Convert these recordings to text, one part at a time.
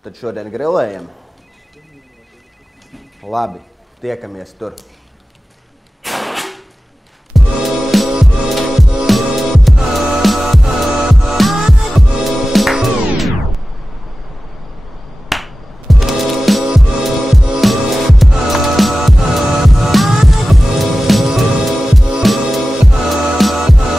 Tad šodien grilējam. Labi, tiekamies tur.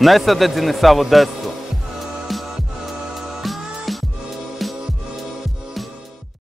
Nesadedzini savu desu.